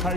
You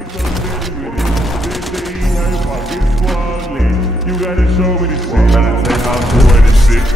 gotta show me this shit. Gotta say how I'm doing this shit.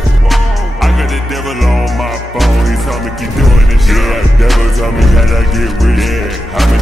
I got the devil on my phone. He told me keep doing this shit. Yeah, devil told me that I get rich. Yeah.